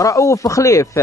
رؤوف خليف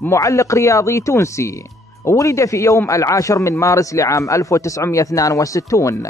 معلق رياضي تونسي ولد في يوم العاشر من مارس لعام 1962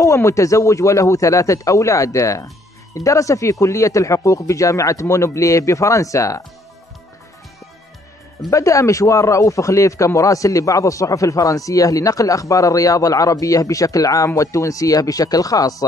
هو متزوج وله ثلاثة أولاد. درس في كلية الحقوق بجامعة مونبليه بفرنسا. بدأ مشوار رؤوف خليف كمراسل لبعض الصحف الفرنسية لنقل أخبار الرياضة العربية بشكل عام والتونسية بشكل خاص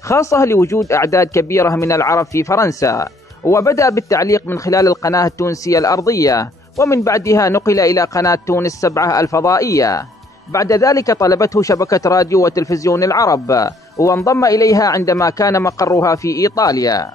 خاصة لوجود أعداد كبيرة من العرب في فرنسا. وبدأ بالتعليق من خلال القناة التونسية الأرضية ومن بعدها نقل إلى قناة تونس سبعة الفضائية. بعد ذلك طلبته شبكة راديو وتلفزيون العرب وانضم إليها عندما كان مقرها في إيطاليا.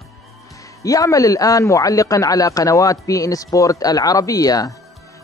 يعمل الآن معلقا على قنوات بي إن سبورت العربية.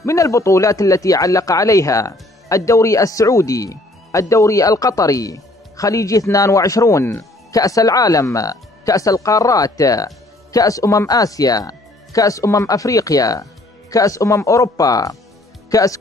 من البطولات التي علق عليها الدوري السعودي الدوري القطري خليج 22 كأس العالم كأس القارات كأس أمم آسيا كأس أمم أفريقيا كأس أمم أوروبا كأس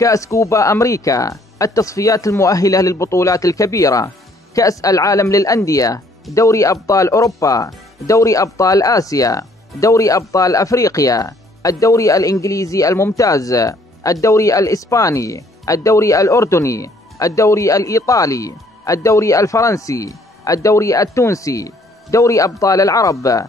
كأس كوبا أمريكا التصفيات المؤهلة للبطولات الكبيرة كأس العالم للأندية دوري أبطال أوروبا دوري أبطال آسيا دوري أبطال أفريقيا الدوري الإنجليزي الممتاز الدوري الإسباني الدوري الأردني الدوري الإيطالي الدوري الفرنسي الدوري التونسي دوري أبطال العرب.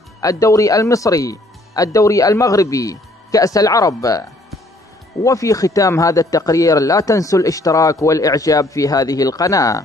الدوري المصري الدوري المغربي كأس العرب. وفي ختام هذا التقرير لا تنسوا الاشتراك والإعجاب في هذه القناة.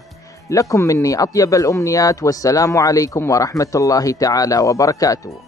لكم مني أطيب الأمنيات والسلام عليكم ورحمة الله تعالى وبركاته.